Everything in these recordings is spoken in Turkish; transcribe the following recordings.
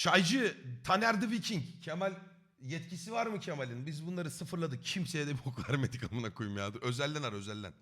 Çaycı Taner the Viking. Kemal yetkisi var mı Kemal'in? Biz bunları sıfırladık. Kimseye de bir bok vermedik amına koyayım ya. Özelden ar özelden.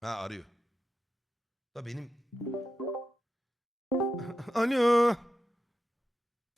Ha arıyor. Da benim... Alo.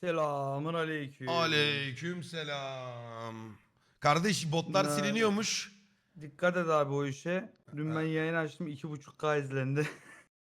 Selamun aleyküm. Aleyküm selam. Kardeş botlar Ne- siliniyormuş. Dikkat et abi o işe. Dün ben yayın açtım 2.5K izlendi.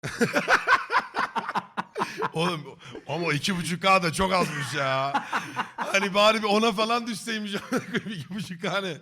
Oğlum ama iki buçuk K da çok azmış ya. Hani bari bir ona falan düşseymiş. iki buçuk K ne?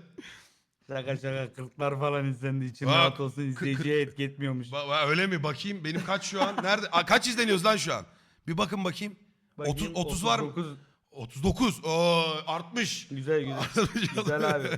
şaka şaka 40'lar falan izlendi için Bak, rahat olsun izleyiciye etki etmiyormuş. Ba- ba- öyle mi? Bakayım benim kaç şu an? Nerede? Aa, kaç izleniyoruz lan şu an? Bir bakın bakayım. Bakayım, 30 30 var mı? 39. 39. Oo artmış. Güzel güzel. Güzel abi.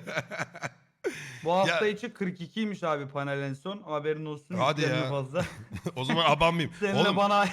Bu hafta içi 42'ymiş abi panel en son. Haberin olsun. Hadi yüklenme ya. fazla. o zaman abanmayayım. Seninle Oğlum bana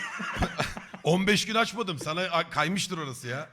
15 gün açmadım. Sana kaymıştır orası ya.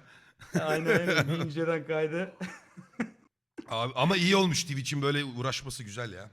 aynen aynen inceden kaydı. Abi, ama iyi olmuş Twitch'in böyle uğraşması güzel ya.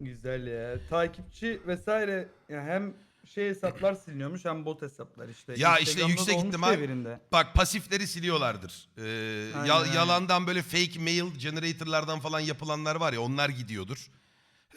Güzel ya. Takipçi vesaire ya hem şey hesaplar siliniyormuş hem bot hesaplar işte. Ya işte ihtimal- ya birinde. Bak pasifleri siliyorlardır. Ee, Aynen, ya- aynen. yalandan böyle fake mail generator'lardan falan yapılanlar var ya onlar gidiyordur.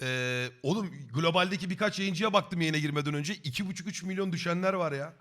Ee, oğlum globaldeki birkaç yayıncıya baktım yayına girmeden önce. 2,5-3 milyon düşenler var ya.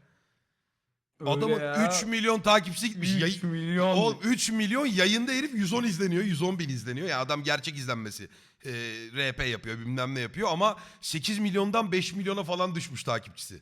Öyle Adamın ya. 3 milyon takipçisi gitmiş. 3 Yayın- milyon. Oğlum 3 milyon yayında herif 110 izleniyor. 110 bin izleniyor. Ya adam gerçek izlenmesi. Ee, RP yapıyor bilmem ne yapıyor ama 8 milyondan 5 milyona falan düşmüş takipçisi.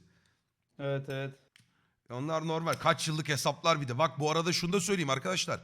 Evet evet. Onlar normal. Kaç yıllık hesaplar bir de. Bak bu arada şunu da söyleyeyim arkadaşlar.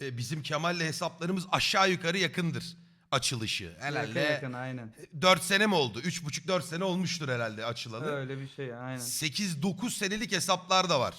Ee, bizim Kemal'le hesaplarımız aşağı yukarı yakındır açılışı. Yakın Herhalde yakın aynen. 4 sene mi oldu? 3,5-4 sene olmuştur herhalde açılalı. Öyle bir şey aynen. 8-9 senelik hesaplar da var.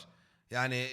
Yani e,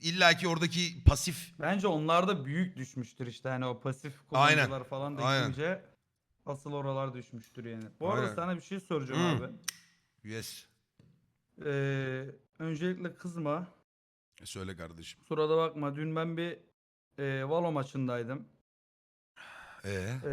illaki oradaki pasif Bence onlar da büyük düşmüştür işte hani o pasif Aynen, kullanıcılar falan da aynen. asıl oralar düşmüştür yani. Bu arada Aynen. sana bir şey soracağım Hmm. abi. yes. Ee, öncelikle kızma. E, Söyle kardeşim. Surada bakma. Dün ben bir e, Valo maçındaydım. Ee? Ee,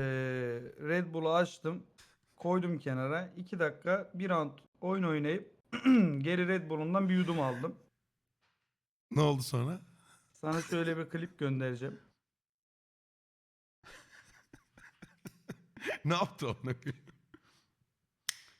Red Bull'u açtım. Koydum kenara. 2 dakika bir round oyun oynayıp geri Red Bull'undan bir yudum aldım. Ne oldu sonra? Sana şöyle bir klip göndereceğim. ne yaptı ona?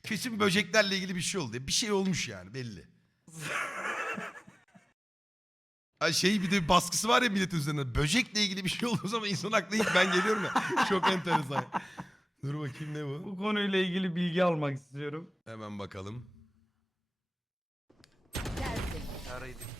Kesin böceklerle ilgili bir şey oldu. Bir şey olmuş yani belli. Ay şey bir de bir baskısı var ya milletin üzerinde. Böcekle ilgili bir şey olduğu zaman insan aklına ilk ben geliyorum ya. Çok enteresan. Dur bakayım ne bu? Bu konuyla ilgili bilgi almak istiyorum. Hemen bakalım. Yaraydık ya.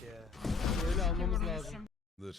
Öyle almamız lazım. Dur.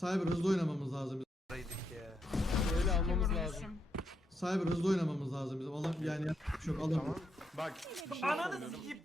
Cyber hızlı oynamamız lazım. bizim. Yaraydık ya. Öyle almamız lazım. Cyber hızlı oynamamız lazım bizim. Alam yani yapacak bir şey yok. Alamıyoruz. Bak bir şey Ananı söylüyorum. sikeyim.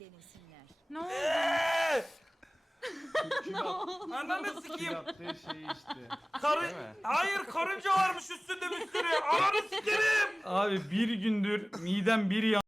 Ne oldu? Ananı sikeyim. yaptığı şey işte. Karı... Değil mi? Hayır karınca varmış üstünde bir sürü. Ananı sikerim. Abi bir gündür midem bir yan.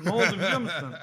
Ne oldu biliyor musun?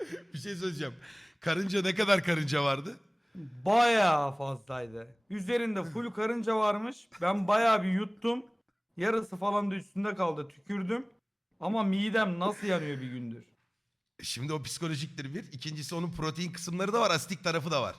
bir şey söyleyeceğim. Karınca ne kadar karınca vardı? Bayağı fazlaydı. Üzerinde full karınca varmış. Ben bayağı bir yuttum. Yarısı falan da üstünde kaldı. Tükürdüm. Ama midem nasıl yanıyor bir gündür? Şimdi o psikolojiktir bir. İkincisi onun protein kısımları da var. Asitik tarafı da var.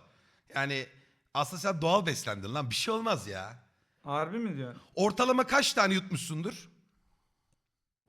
Yani aslında sen doğal beslendin lan. Bir şey olmaz ya. Harbi mi diyorsun? Ortalama kaç tane yutmuşsundur?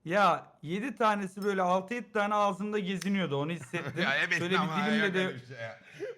Ya 7 tanesi böyle 6-7 tane ağzımda geziniyordu onu hissettim. Şöyle bir dilimle de şey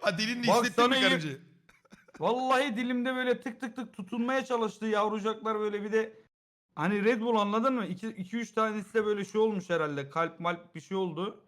Ha dilinle Bak hissettin mi iyi- karıncayı? Vallahi dilimde böyle tık tık tık tutunmaya çalıştı yavrucaklar böyle bir de hani Red Bull anladın mı? 2-3 tanesi de böyle şey olmuş herhalde kalp malp bir şey oldu.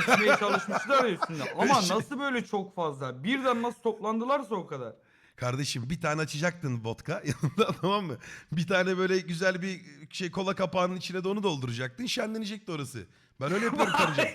İçmeye çalışmışlar ya üstünde. Ama Şey- nasıl böyle çok fazla? Birden nasıl toplandılarsa o kadar. Kardeşim bir tane açacaktın vodka yanında tamam mı? Bir tane böyle güzel bir şey kola kapağının içine de onu dolduracaktın. Şenlenecekti orası. Ben öyle yapıyorum karınca.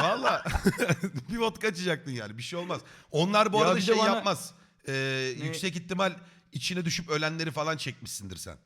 Valla bir vodka açacaktın yani bir şey olmaz. Onlar bu Ya arada bir de şey bana- yapmaz. Ee, Yüksek ihtimal içine düşüp ölenleri falan çekmişsindir sen.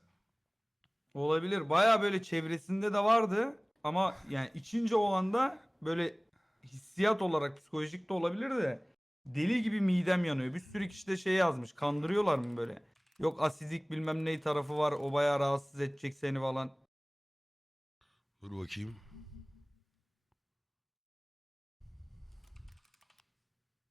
Olabilir. Baya böyle çevresinde de vardı. Ama yani içince o anda böyle hissiyat olarak psikolojik de olabilir de Deli gibi midem yanıyor. Bir sürü kişi de şey yazmış. Kandırıyorlar mı böyle? Yok asidik bilmem ne tarafı var. O bayağı rahatsız edecek seni falan. Dur bakayım.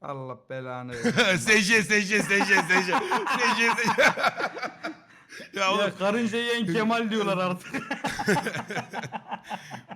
Allah belanı versin. SJ, SJ, SJ, SJ. SJ, SJ. Ya oğlum ya karınca yiyen Kemal diyorlar artık.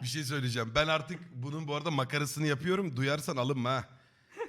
bir şey söyleyeceğim. Ben artık bunun bu arada makarasını yapıyorum. Duyarsan alınma ha.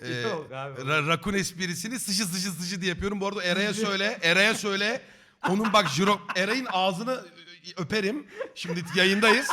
Ee, Yok abi. ra- rakun esprisini sıcı sıcı sıcı diye yapıyorum. Bu arada Eray'a söyle. Eray'a söyle. Onun bak jiro... Eray'ın ağzını öperim. Şimdi yayındayız.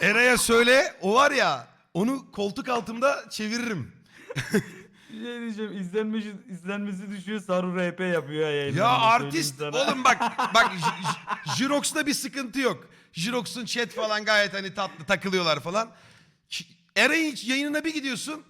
Eray'a söyle. O var ya onu koltuk altımda çeviririm. Bir şey diyeceğim izlenmesi, izlenmesi düşüyor Saru RP yapıyor ya yayınlarında, Ya söyleyeyim artist sana. oğlum bak bak J- J- Jirox'ta bir sıkıntı yok. Jirox'un chat falan gayet hani tatlı takılıyorlar falan. Ş- Eray'ın yayınına bir gidiyorsun.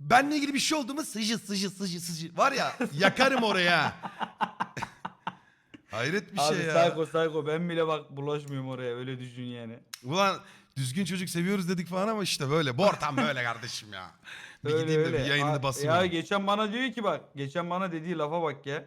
Benle ilgili bir şey oldu mu sıcı sıcı sıcı sıcı. Var ya yakarım oraya. Hayret bir Abi şey ya. psycho psycho ben bile bak bulaşmıyorum oraya öyle düşün yani. Ulan düzgün çocuk seviyoruz dedik falan ama işte böyle. Bu ortam böyle kardeşim ya. Bir Öyle gideyim de öyle. bir yayını A- basayım. Ya ben. geçen bana diyor ki bak geçen bana dediği lafa bak ya.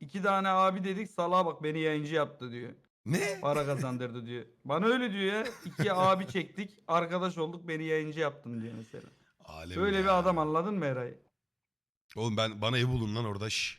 İki tane abi dedik salağa bak beni yayıncı yaptı diyor. Ne? Para kazandırdı diyor. Bana öyle diyor ya. İki abi çektik arkadaş olduk beni yayıncı yaptın diyor mesela. Alem Böyle ya. bir adam anladın mı Eray? Oğlum ben bana ev bulun lan orada şş.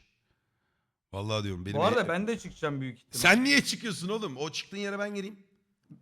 Vallahi diyorum benim Bu arada ev- ben de çıkacağım büyük ihtimal. Sen niye çıkıyorsun oğlum? O çıktığın yere ben geleyim.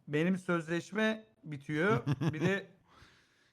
Benim sözleşme bitiyor. Bir de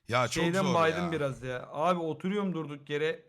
Ya çok şeyden zor baydım ya. biraz ya. Abi oturuyorum durduk yere.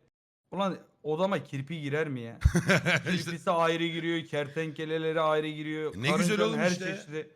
Ulan odama kirpi girer mi ya? Kirpisi ayrı giriyor, kertenkeleleri ayrı giriyor. Ne güzel karıncanın oğlum her işte. çeşidi.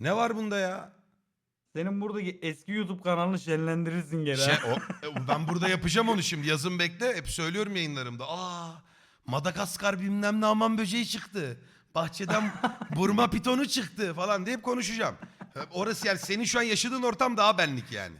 ne var bunda ya? Senin buradaki eski YouTube kanalını şenlendirirsin geri. Şey, o, e, ben burada yapacağım onu şimdi. Yazın bekle. Hep söylüyorum yayınlarımda. Aa, Madagaskar bilmem ne aman böceği çıktı. Bahçeden burma pitonu çıktı falan deyip konuşacağım. E, Orası yani senin şu an yaşadığın ortam daha benlik yani.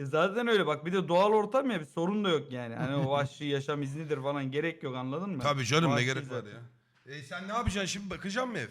E zaten öyle bak bir de doğal ortam ya bir sorun da yok yani. Hani o vahşi yaşam iznidir falan gerek yok anladın mı? Tabii canım ne Vahşi gerek var zaten. ya. E sen ne yapacaksın şimdi bakacağım mı ev?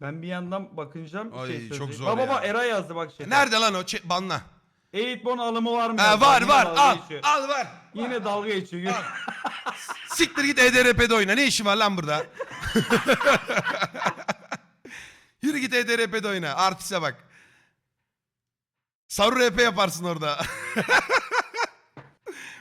Ben bir yandan bakınacağım bir Ay, şey çok zor Baba ya. baba Eray yazdı bak şey. Nerede lan o? Ç- banla. Eğitbon alımı var mı? Ha, yazdı. var Yine var dalga al geçiyor. al var. Yine dalga geçiyor. Siktir git E EDRP'de oyna. Ne işin var lan burada? Yürü git E EDRP'de oyna. Artiste bak. Saru RP yaparsın orada.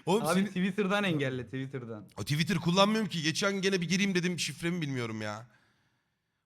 Oğlum Abi senin... Twitter'dan engelle Twitter'dan. O Twitter kullanmıyorum ki. Geçen gene bir gireyim dedim şifremi bilmiyorum ya.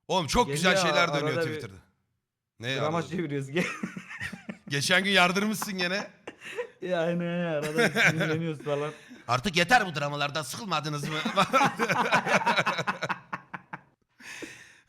Oğlum çok güzel Geliyor, şeyler dönüyor bir Twitter'da. Ne Drama arada? çeviriyoruz. Gel. Geçen gün yardırmışsın gene. ya aynen ya arada bir sinirleniyoruz falan. Artık yeter bu dramalardan sıkılmadınız mı?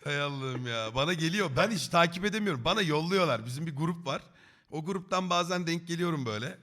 Hay Allah'ım ya. Bana geliyor. Ben hiç takip edemiyorum. Bana yolluyorlar. Bizim bir grup var. O gruptan bazen denk geliyorum böyle.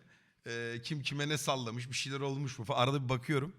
Ee, kim kime ne sallamış, bir şeyler olmuş mu falan. Arada bir bakıyorum.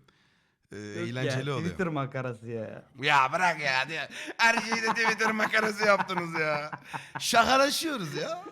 Yok eğlenceli ya, oluyor. Twitter makarası ya. Ya bırak ya. diye. Her şeyi de Twitter makarası yaptınız ya. Şakalaşıyoruz ya.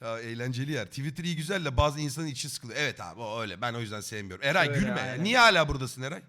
Ya eğlenceli yer. Twitter iyi güzel de bazı insanın içi sıkılıyor. Evet abi o öyle. Ben o yüzden sevmiyorum. Eray Öyle, gülme. aynen. Niye hala buradasın Eray?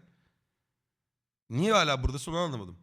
Niye hala buradasın onu anlamadım.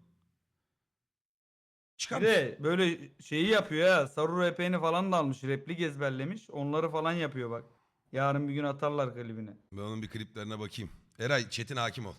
Bir de böyle şeyi yapıyor ya. Saru RP'ni falan da almış. Replik ezberlemiş. Onları falan yapıyor bak. Yarın bir gün atarlar klibini. Ben onun bir kliplerine bakayım. Eray Çetin hakim ol.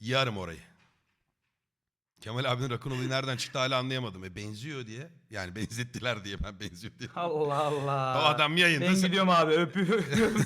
Yarım orayı. Kemal abinin rakun olayı nereden çıktı hala anlayamadım. E benziyor diye. Yani benzettiler diye ben benziyor diye. Allah Allah. O adam yayında. Ben gidiyorum abi öpüyorum.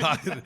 Hayır.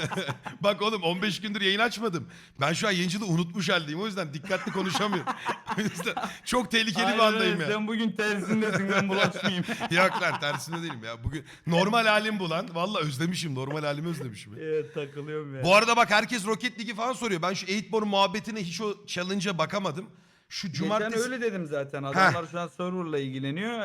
Bak oğlum 15 gündür yayın açmadım. Ben şu an yayıncılığı unutmuş haldeyim. O yüzden dikkatli konuşamıyorum. o yüzden çok tehlikeli bir Aynen öyle. andayım ya. Sen bugün tersindesin ben bulaşmayayım. Yok lan tersinde değilim ya. Bugün normal halim bu lan. Valla özlemişim. Normal halimi özlemişim. ya. evet takılıyorum ya. Bu arada bak herkes Rocket League falan soruyor. Ben şu 8 muhabbetine hiç o challenge'a bakamadım. Şu cumartesi... Geçen öyle dedim zaten. Adamlar şu an serverla ilgileniyor.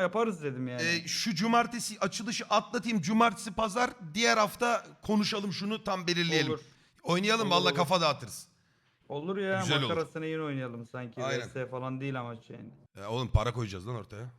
Yaparız dedim yani. e, şu cumartesi açılışı atlatayım. Cumartesi pazar diğer hafta konuşalım şunu tam belirleyelim. Olur. Oynayalım Olur, valla olur. kafa dağıtırız. Olur ya Güzel olur. makarasını yine oynayalım sanki. Aynen. VS falan değil amaç yani. Ya oğlum para koyacağız lan ortaya.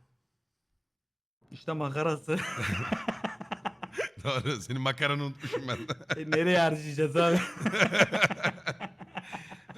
İşte makarası. Doğru. Senin makaranı unutmuşum ben. E, Nereye harcayacağız abi?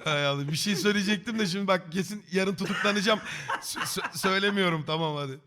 Hay Allah, bir şey söyleyecektim de şimdi bak kesin yarın tutuklanacağım. Sö- sö- söylemiyorum tamam hadi.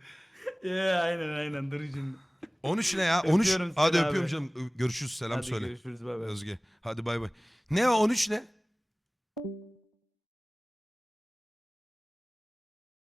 ya aynen aynen dur şimdi. 13 ne ya? 13. Öpüyorum Hadi seni öpüyorum abi. canım. Görüşürüz selam Hadi söyle. görüşürüz bay bay. Özge. Hadi bay bay. Ne o 13 ne?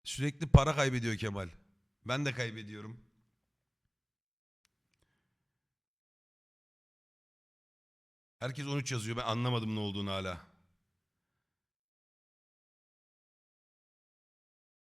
Sürekli para kaybediyor Kemal. Ben de kaybediyorum. Herkes 13 yazıyor. Ben anlamadım ne olduğunu hala.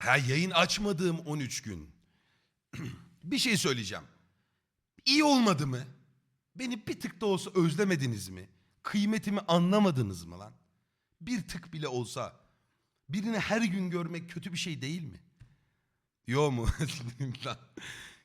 Ha yayın açmadığım 13 gün. bir şey söyleyeceğim. İyi olmadı mı? Beni bir tık da olsa özlemediniz mi? Kıymetimi anlamadınız mı lan? Bir tık bile olsa birini her gün görmek kötü bir şey değil mi? Yo mu?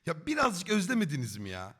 Ya birazcık özlemediniz mi ya?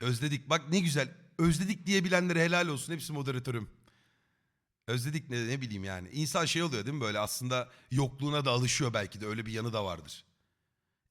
Özledik. Bak ne güzel. Özledik diyebilenlere helal olsun. Hepsi moderatörüm. Özledik ne, ne bileyim yani. İnsan şey oluyor değil mi böyle aslında yokluğuna da alışıyor belki de öyle bir yanı da vardır.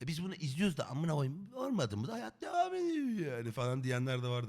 E biz bunu izliyoruz da amına koyayım olmadı mı hayat devam ediyor yani falan diyenler de vardır.